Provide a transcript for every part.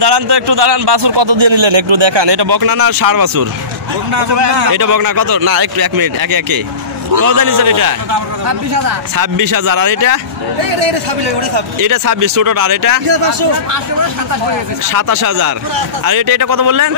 দাঁড়ান তো একটু দাঁড়ান বাসুর কত দিয়ে নিলেন একটু দেখান। এটা বকনা না সার বাসুর এটা বকনা কত? না একটু এক মিনিট একে একে। এটা? ছাব্বিশ হাজার। আর এটা? এটা ছাব্বিশ ছোটটা আর এটা? সাতাশ হাজার। আর এটা এটা কত বললেন?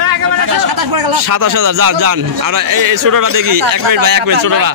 সাতাশ হাজার। যান যান। আর এই ছোটটা দেখি। এক মিনিট এক মিনিট, ছোটটা।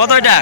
কত এটা?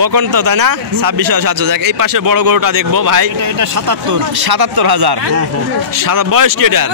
বকন তো তাই না? ছাব্বিশ হাজার সাতশো। এই পাশে বড় গরুটা দেখব ভাই। সাতাত্তর সাতাত্তর হাজার বয়স কি এটার?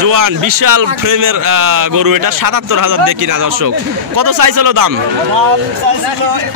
জোয়ান, বিশাল ফ্রেমের গরু এটা। সাতাত্তর হাজার দেখি না দর্শক। কত চাইছিল দাম?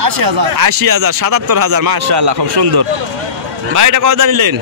আশি হাজার আশি হাজার সাতাত্তর হাজার মাশাআল্লাহ খুব সুন্দর। ভাই এটা কত নিলেন?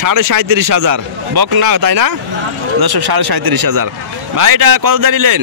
সাড়ে সাঁত্রিশ হাজার। বক না তাই না? দর্শক সাড়ে সাঁত্রিশ হাজার। ভাই এটা কত নিলেন?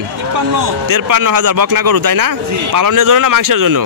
তেরপান্ন হাজার বকনা গরু তাই না? পালনের জন্য না মাংসের জন্য?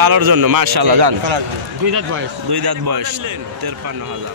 পালর জন্য মার্শাল্লাহ জান দুই হাজার বয়স। দুই দাঁত বয়স। তেরপান্ন হাজার।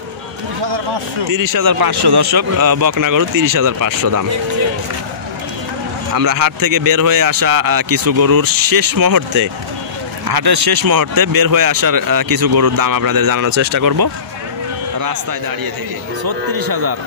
তিরিশ হাজার পাঁচশো। দর্শক বকনা গরু তিরিশ হাজার পাঁচশো দাম। আমরা হাট থেকে বের হয়ে আসা কিছু গরুর শেষ মুহূর্তে, হাটের শেষ মুহূর্তে বের হয়ে আসার কিছু গরুর দাম আপনাদের জানানোর চেষ্টা করব। রাস্তায় দাঁড়িয়ে থেকে। ছত্রিশ হাজার।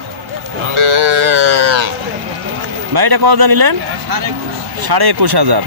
ভাই, এটা কত নিলেন? সাড়ে একুশ হাজার।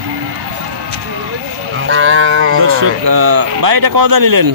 দর্শক ভাই, এটা কত নিলেন?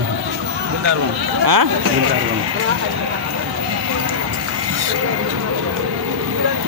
হ্যাঁ?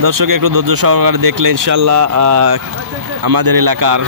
দর্শক, একটু ধৈর্য সহকারে দেখলে ইনশাল্লাহ আমাদের এলাকার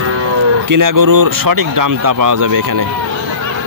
কিনা গরুর সঠিক দামটা পাওয়া যাবে এখানে।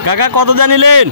কাকা, কত জানিলেন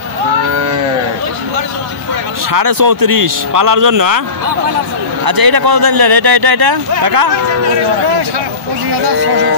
সাড়ে চৌত্রিশ, পালার জন্য? আচ্ছা এটা কত জানিলেন এটা এটা এটা, কাকা?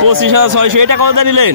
পঁচিশ হাজার ছয়শো, এটা কত জানিলেন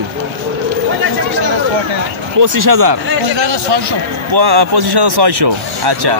পঁচিশ হাজার। পঁচিশ হাজার ছয়শো। আচ্ছা।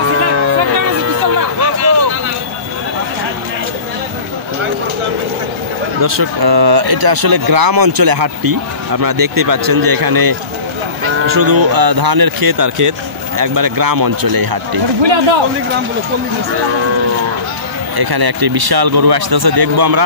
দর্শক এটা আসলে গ্রাম অঞ্চলে হাটটি। আপনারা দেখতেই পাচ্ছেন যে এখানে শুধু ধানের ক্ষেত আর ক্ষেত, একবারে গ্রাম অঞ্চলে এই হাটটি। এখানে একটি বিশাল গরু আসতেছে, দেখব আমরা।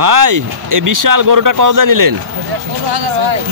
ভাই, এই বিশাল গরুটা কত নিলেন?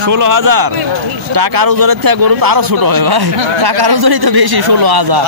ষোলো হাজার। টাকার ওজনের থেকে গরু তো আরও ছোট হয় ভাই। টাকার ওজনই তো বেশি, ষোলো হাজার।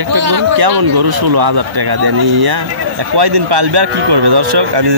একটা গরু কেমন গরু? ষোলো হাজার টাকা দিয়ে নিয়ে কয়দিন পালবে আর কি করবে দর্শক? আমি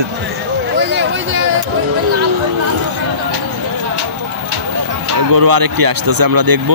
গরু আরেকটি আসতেছে আমরা দেখব।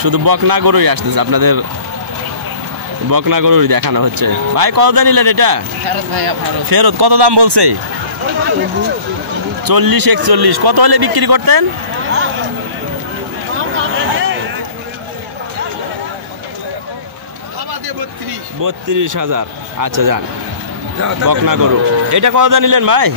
শুধু বকনা গরুই আসতেছে আপনাদের বকনা গরুই দেখানো হচ্ছে। ভাই কত নিলেন এটা? ফেরত কত দাম বলছে? চল্লিশ একচল্লিশ। কত হলে বিক্রি করতেন? বত্রিশ। হাজার। আচ্ছা যান। বকনা গরু। এটা কত নিলেন ভাই?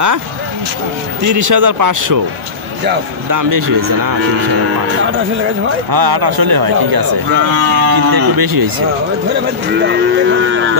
হ্যাঁ? তিরিশ হাজার পাঁচশো। দাম বেশি হয়েছে না? তিরিশ হাজার পাঁচশো। হ্যাঁ আঠাশ হলে হয় ঠিক আছে। কিন্তু একটু বেশি হয়েছে।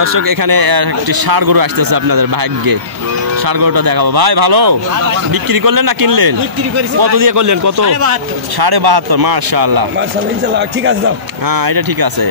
দর্শক এখানে একটি ষাড় গরু আসতেছে আপনাদের ভাগ্যে। গরুটা দেখাবো। ভাই ভালো? বিক্রি করলেন না কিনলেন? কত দিয়ে করলেন? কত? সাড়ে বাহাত্তর। মার্শাল্লাহ ঠিক আছে দাও। হ্যাঁ এটা ঠিক আছে।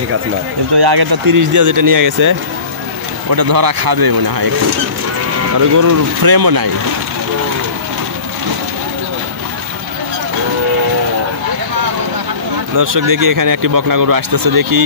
ঠিক আছে না কিন্তু এই আগেরটা তিরিশ দিয়ে যেটা নিয়ে গেছে ওটা ধরা খাবে মনে হয় একটু। আর গরুর ফ্রেমও নাই। দর্শক দেখি এখানে একটি বকনা গরু আসতেছে দেখি।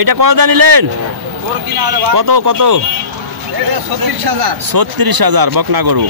এটা কত দা নিলেন? কত কত? ছত্রিশ হাজার। বকনা গরু।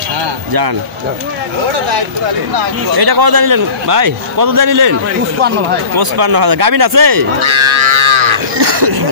যান। এটা কত জানিলেন? ভাই কত জানিলেন? পঁচপান্ন হাজার। গাবিন আছে?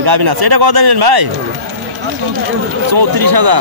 গাবিন আছে। এটা কত জানিলেন ভাই? চৌত্রিশ হাজার।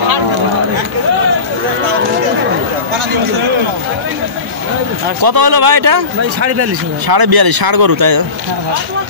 কত হলো ভাই এটা? সাড়ে বিয়াল্লিশ সাড়ে বিয়াল্লিশ ষাঁড় গরু তাই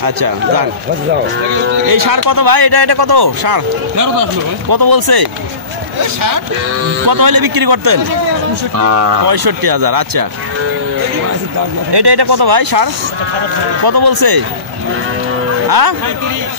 আচ্ছা যান। এই ষাঁড় কত ভাই? এটা এটা কত? ষাঁড় কত বলছে? কত হলে বিক্রি করতেন? পঁয়ষট্টি হাজার আচ্ছা। এটা এটা কত ভাই ষাঁড় কত বলছে? হ্যাঁ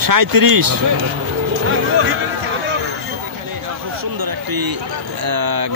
সাঁত্রিশ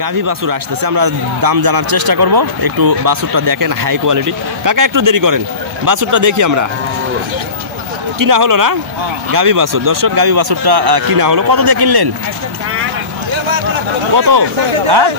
গাভী বাছুর আসতেছে, আমরা দাম জানার চেষ্টা করব। একটু বাছুরটা দেখেন হাই কোয়ালিটি কাকা, একটু দেরি করেন। বাছুরটা দেখি আমরা। কিনা হলো না? গাভী বাছুর। দর্শক, গাভী বাছুরটা কিনা হলো। কত দিয়ে কিনলেন? কত? হ্যাঁ?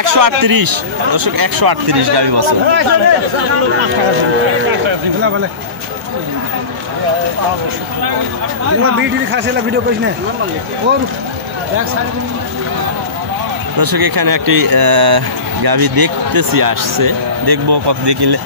একশো আটত্রিশ। দর্শক, একশো আটত্রিশ গাড়ি বছর। ভিডিও করিস না। দর্শক এখানে একটি গাভি দেখতেছি আসছে। দেখব কত কিনলে।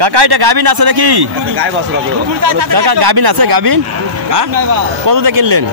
কাকা এটা গাভিন আছে নাকি? কাকা গাভিন আছে গাভিন হ্যাঁ? কত দিয়ে কিনলেন?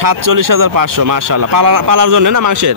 সাতচল্লিশ হাজার পাঁচশো মার্শাল্লাহ পালার পালার জন্য না মাংসের?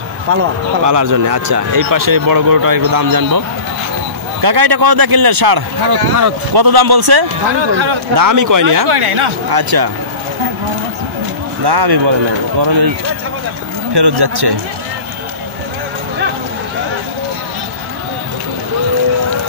পালার জন্য আচ্ছা। এই পাশে বড় গরুটা একটু দাম জানব। কাকা এটা কত দিয়ে কিনলেন ভারত কত দাম বলছে? দামই কয়নি। হ্যাঁ? আচ্ছা। দামই বলে না ফেরত যাচ্ছে।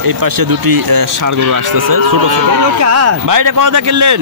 এই পাশে দুটি গরু আসতেছে ছোট ছোট। ভাই এটা কত কিনলেন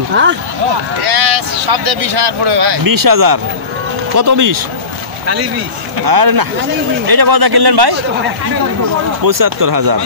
বিশ হাজার পড়বে ভাই। বিশ হাজার। কত বিশ? আর না। এটা কত কিনলেন ভাই? পঁচাত্তর হাজার।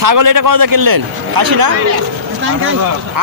ছাগল এটা কত কিনলেন আশি না?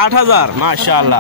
আট হাজার। মাশা আল্লাহ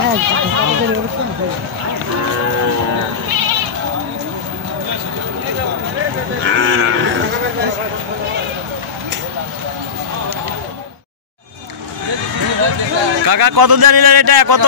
কাকা, কত জানিলেন এটা? কত?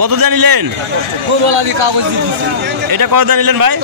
কত জানিলেন এটা কত জানিলেন ভাই?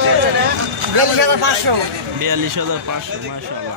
বিয়াল্লিশ হাজার পাঁচশো, মাশাআল্লাহ।